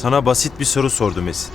Sana basit bir soru sordum Esin.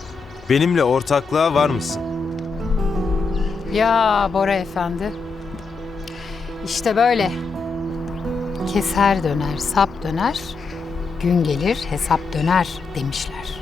Benimle ortaklığa var mısın? Ya Bora Efendi. İşte böyle. Keser döner, sap döner. Gün gelir hesap döner demişler.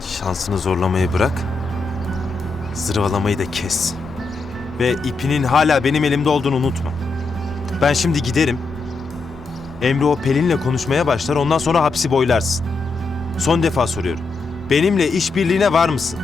Şansını zorlamayı bırak. Zırvalamayı da kes. Ve ipinin hala benim elimde olduğunu unutma. Ben şimdi giderim. Emre o Pelin'le konuşmaya başlar ondan sonra hapsi boylarsın. Son defa soruyorum. Benimle işbirliğine var mısın?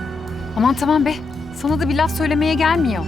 Aman tamam be. Sana da bir laf söylemeye gelmiyor.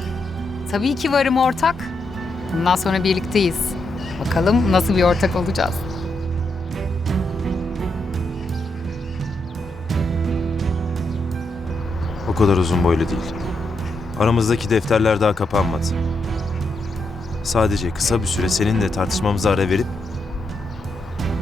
Tabii ki varım ortak. Bundan sonra birlikteyiz. Bakalım nasıl bir ortak olacağız. O kadar uzun boylu değil. Aramızdaki defterler daha kapanmadı. Sadece kısa bir süre seninle tartışmamıza ara verip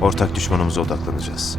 ortak düşmanımıza odaklanacağız.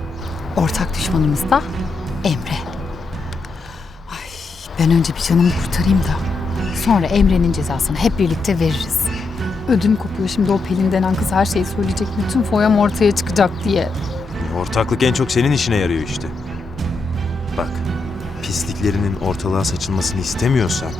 Ortak düşmanımız da Emre. Ay, ben önce bir canımı kurtarayım da sonra Emre'nin cezasını hep birlikte veririz. Ödüm kopuyor şimdi o Pelin denen kız her şeyi söyleyecek. Bütün foyam ortaya çıkacak diye. Ortaklık en çok senin işine yarıyor işte. Bak, pisliklerinin ortalığa saçılmasını istemiyorsan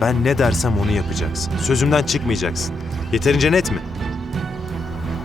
ben ne dersem onu yapacaksın. Sözümden çıkmayacaksın. Yeterince net mi?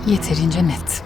Yeterince net.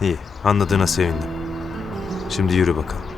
İyi, anladığına sevindim. Şimdi yürü bakalım.